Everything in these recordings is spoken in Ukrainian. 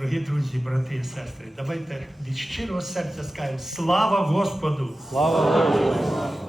Дорогі друзі, брати і сестри, давайте від щирого серця скажемо слава Господу! Слава Богу!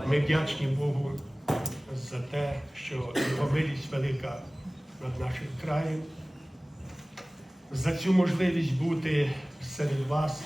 Ми вдячні Богу за те, що його милість велика над нашим краєм, за цю можливість бути серед вас.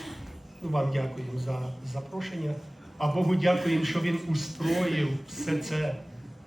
Ну, вам дякуємо за запрошення. А Богу дякуємо, що Він устроїв все це,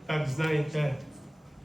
так знаєте,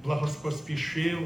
благоспоспішив.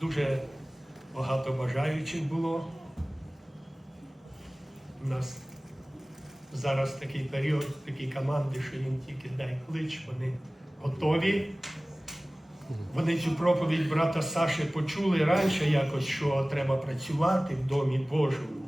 Дуже багато бажаючих було. У нас зараз такий період, такі команди, що їм тільки дай клич, вони готові. Вони цю проповідь брата Саші почули раніше якось, що треба працювати в домі Божому.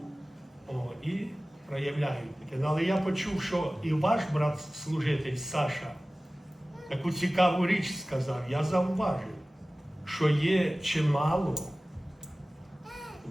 О, і проявляють таке. Ну, Але я почув, що і ваш брат служитель Саша таку цікаву річ сказав. Я зауважив, що є чимало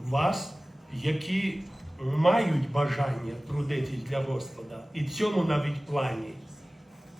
вас, які мають бажання трудитись для Господа, і в цьому навіть плані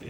е,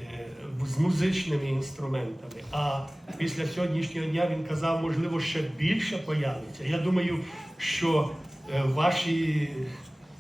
з музичними інструментами. А після сьогоднішнього дня він казав, можливо, ще більше появиться. Я думаю, що е, ваші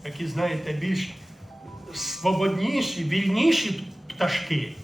такі, знаєте, більш свободніші, вільніші пташки,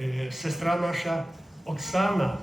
е, сестра наша Оксана,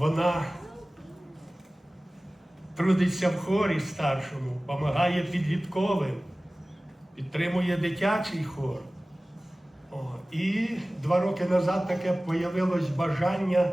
вона трудиться в хорі старшому, допомагає підлітковим, підтримує дитячий хор. О, і два роки назад таке появилось бажання,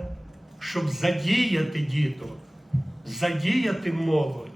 щоб задіяти діток, задіяти молодь,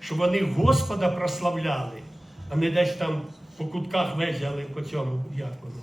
щоб вони Господа прославляли, а не десь там по кутках везяли по цьому, як воно,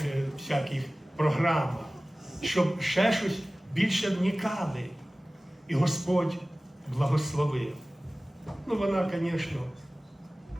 е, всяких програмах, щоб ще щось більше вникали. І Господь благословив. Ну, вона, звісно,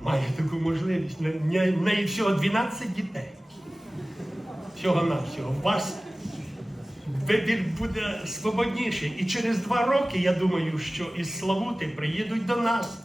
має таку можливість. В неї- всього 12 дітей. Всього навсього. У вас вибір буде свободніший. І через два роки, я думаю, що із Славути приїдуть до нас,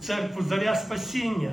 в церкву Заря Спасіння,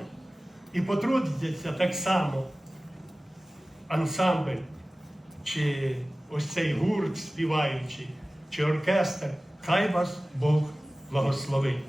і потрудяться так само ансамбль, чи ось цей гурт співаючий, чи оркестр. Хай вас Бог благословить.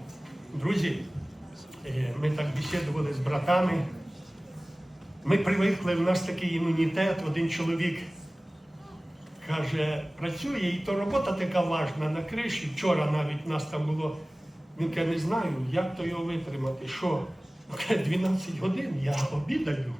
Друзі, е, ми так бесідували з братами. Ми привикли, в нас такий імунітет, один чоловік каже, працює, і то робота така важна на криші. Вчора навіть нас там було. Він каже, не знаю, як то його витримати. Що? Ну, каже, 12 годин я обідаю.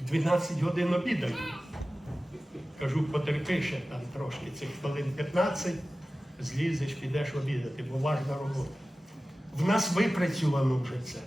12 годин обідаю. Кажу, потерпи ще там трошки, цих хвилин 15, злізеш, підеш обідати, бо важна робота. В нас випрацювано вже це.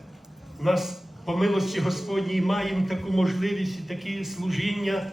В нас, по милості Господній, маємо таку можливість і такі служіння,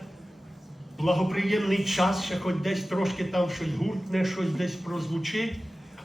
благоприємний час, ще хоч десь трошки там щось гуртне, щось десь прозвучить.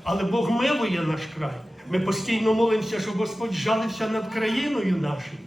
Але Бог милує наш край. Ми постійно молимося, щоб Господь жалився над країною нашою.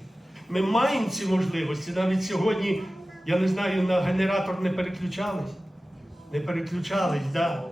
Ми маємо ці можливості. Навіть сьогодні, я не знаю, на генератор не переключались. Не переключались, да.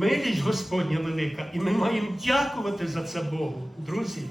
Милість Господня велика, і ми маємо дякувати за це Богу, друзі.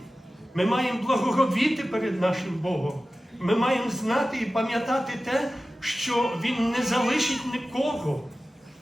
Ми маємо благоговіти перед нашим Богом. Ми маємо знати і пам'ятати те, що Він не залишить нікого.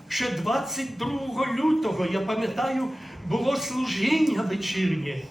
Ще 22 лютого, я пам'ятаю, було служіння вечірнє.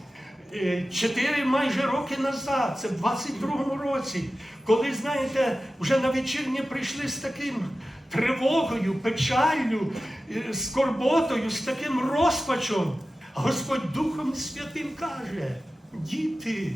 Е, Чотири майже роки назад, це в 22-му році, коли, знаєте, вже на вечірнє прийшли з таким тривогою, печаллю, е, скорботою, з таким розпачом. Господь Духом Святим каже: діти,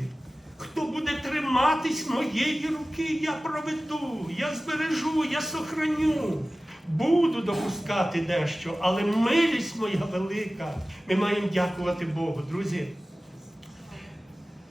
хто буде триматись моєї руки, я проведу, я збережу, я сохраню. Буду допускати дещо, але милість моя велика. Ми маємо дякувати Богу, друзі.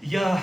Я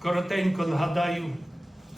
коротенько нагадаю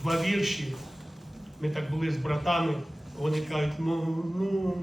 два вірші. Ми так були з братами. Вони кажуть, ну, ну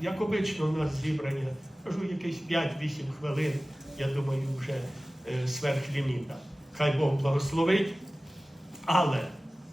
як обично у нас зібрання. Кажу, якесь 5-8 хвилин, я думаю, вже е, сверх ліміта. Хай Бог благословить. Але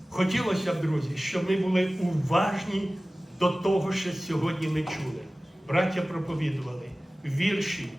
хотілося б, друзі, щоб ми були уважні до того, що сьогодні ми чули. Браття проповідували вірші,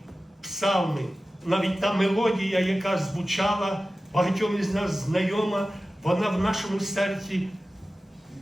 псалми, навіть та мелодія, яка звучала багатьом із нас знайома, вона в нашому серці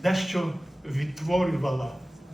дещо відтворювала,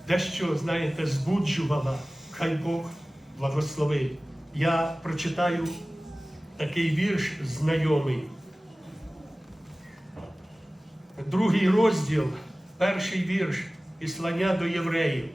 дещо, знаєте, збуджувала. Хай Бог благослови. Я прочитаю такий вірш знайомий. Другий розділ, перший вірш Післання до євреїв.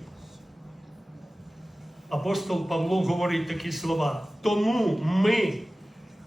Апостол Павло говорить такі слова. Тому ми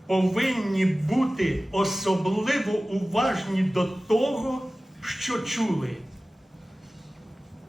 повинні бути особливо уважні до того, що чули.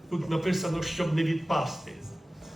Тут написано, щоб не відпасти.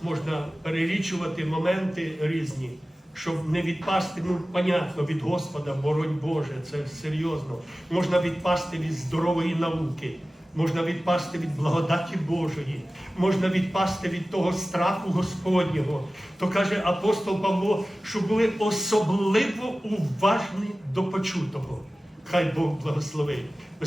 Можна перелічувати моменти різні, щоб не відпасти, ну, понятно, від Господа, боронь Боже, це серйозно. Можна відпасти від здорової науки, можна відпасти від благодаті Божої, можна відпасти від того страху Господнього. То каже апостол Павло, що були особливо уважні до почутого. Хай Бог благословить. Ви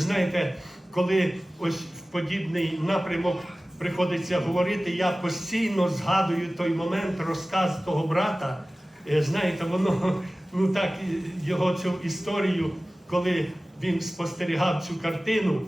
знаєте, коли ось в подібний напрямок приходиться говорити, я постійно згадую той момент розказ того брата. Е, Знаєте, воно ну так його цю історію, коли він спостерігав цю картину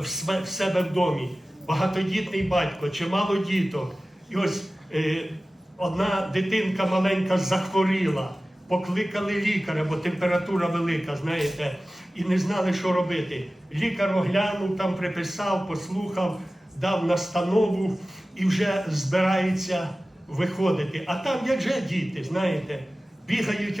в себе, в домі, багатодітний батько, чимало діток. І ось е, одна дитинка маленька захворіла, покликали лікаря, бо температура велика, знаєте, і не знали, що робити. Лікар оглянув, там приписав, послухав, дав настанову і вже збирається виходити. А там як же діти, знаєте, бігають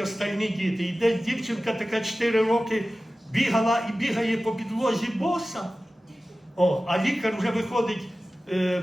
остальні діти. Йде дівчинка така 4 роки, бігала і бігає по підлозі боса. О, а лікар вже виходить, е,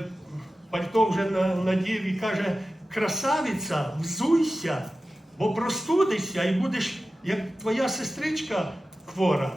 пальто вже на- надів і каже: красавиця, взуйся, бо простудишся і будеш, як твоя сестричка хвора.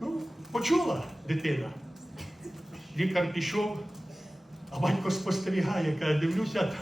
Ну, почула дитина. Лікар пішов, а батько спостерігає, каже, дивлюся,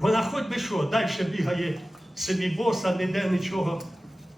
вона хоч би що, далі бігає собі боса, ніде нічого.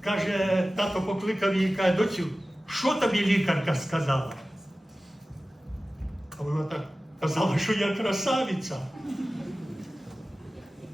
Каже, тато покликав її, каже, доцю, що тобі лікарка сказала? А вона так казала, що я красавиця.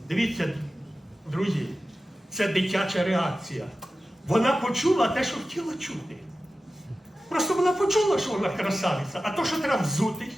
Дивіться, друзі, це дитяча реакція. Вона почула те, що хотіла чути. Просто вона почула, що вона красавиця, а то, що треба взутись,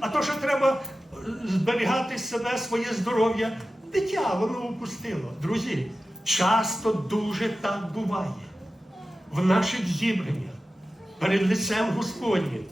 а то, що треба е, зберігати себе, своє здоров'я, дитя воно упустило. Друзі, часто дуже так буває в наших зібраннях перед лицем Господнім,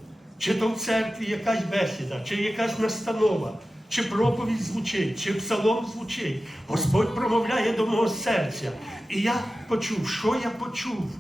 чи то в церкві якась бесіда, чи якась настанова, чи проповідь звучить, чи псалом звучить. Господь промовляє до мого серця. І я почув, що я почув.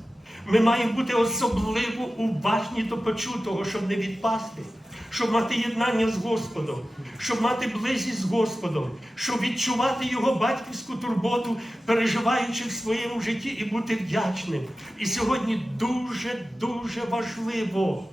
Ми маємо бути особливо уважні до почутого, щоб не відпасти, щоб мати єднання з Господом, щоб мати близькість з Господом, щоб відчувати Його батьківську турботу, переживаючи в своєму житті і бути вдячним. І сьогодні дуже, дуже важливо,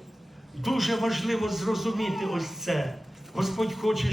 дуже важливо зрозуміти ось це. Господь хоче,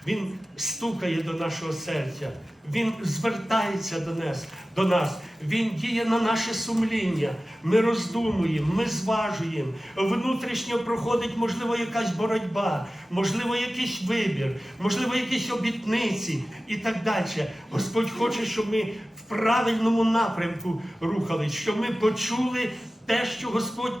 Він стукає до нашого серця, Він звертається до нас, до нас, Він діє на наше сумління. Ми роздумуємо, ми зважуємо. Внутрішньо проходить, можливо, якась боротьба, можливо, якийсь вибір, можливо, якісь обітниці і так далі. Господь хоче, щоб ми в правильному напрямку рухались, щоб ми почули те, що Господь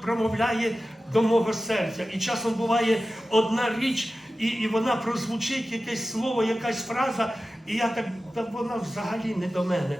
промовляє до мого серця. І часом буває одна річ, і, і вона прозвучить якесь слово, якась фраза, і я так, та вона взагалі не до мене.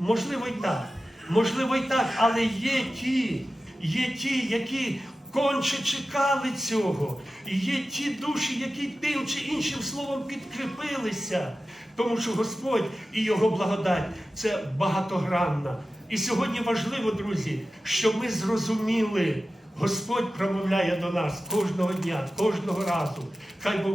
Можливо, і так. Можливо, і так, але є ті, є ті, які конче чекали цього. Є ті душі, які тим чи іншим словом підкріпилися. Тому що Господь і Його благодать це багатогранна. І сьогодні важливо, друзі, щоб ми зрозуміли, Господь промовляє до нас кожного дня, кожного разу. Хай Бог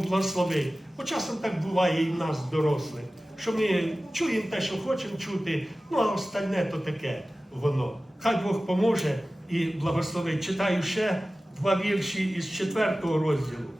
благословить. Бо часом так буває і в нас, дорослих, що ми чуємо те, що хочемо чути, ну а остальне то таке воно. Хай Бог поможе і благословить. Читаю ще два вірші із четвертого розділу.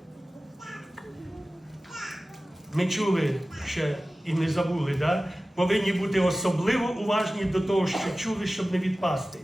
Ми чули ще і не забули, да? Повинні бути особливо уважні до того, що чули, щоб не відпасти.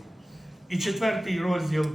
І четвертий розділ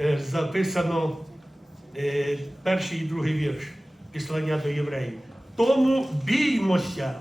е, записано е, перший і другий вірш післання до євреїв. Тому біймося,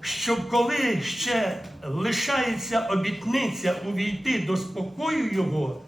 щоб коли ще лишається обітниця увійти до спокою Його,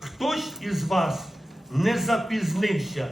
хтось із вас не запізнився.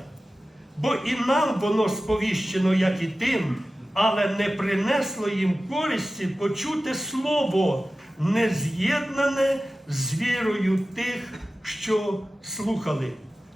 Бо і нам воно сповіщено, як і тим, але не принесло їм користі почути слово, не з'єднане з вірою тих, що слухали.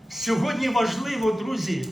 Сьогодні важливо, друзі,